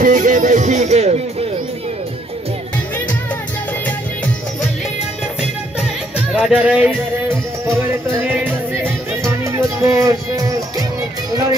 ठीक भाई ठीक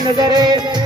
नजारे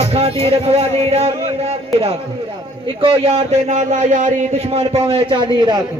ਅੱਖਾਂ ਦੀ ਰਖਵਾਲੀ ਰੱਖ ਰੱਖ ਇੱਕੋ ਯਾਰ ਦੇ ਨਾਲ ਆ ਯਾਰੀ ਦੁਸ਼ਮਣ ਪਾਵੇਂ ਚਾਲੀ ਰੱਖ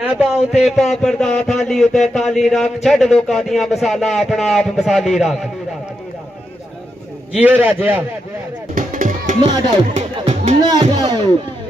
ਐ ਬਾਉ ਤੇ ਪਾਪੜ ਦਾ ਥਾਲੀ ਉਤੇ ਤਾਲੀ ਰੱਖ ਛੱਡ ਲੋਕਾਂ ਦੀਆਂ ਮਸਾਲਾ ਆਪਣਾ ਆਪ ਮਸਾਲੀ ਰੱਖ ਜੀਓ ਰਾਜਿਆ ਨਾ ਡਾਊਟ ਨਾ ਡਾਊਟ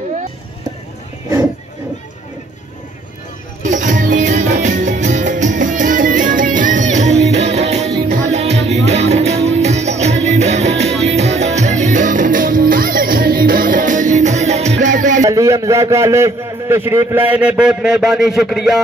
अली हमजा कॉलेज तशरीफ़ लाए ने, बहुत मेहरबानी, शुक्रिया।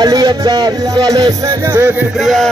अली हमजा कॉलेज, बहुत शुक्रिया।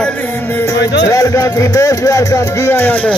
वेलकम जी मोस्ट वेलकम जी आया ने।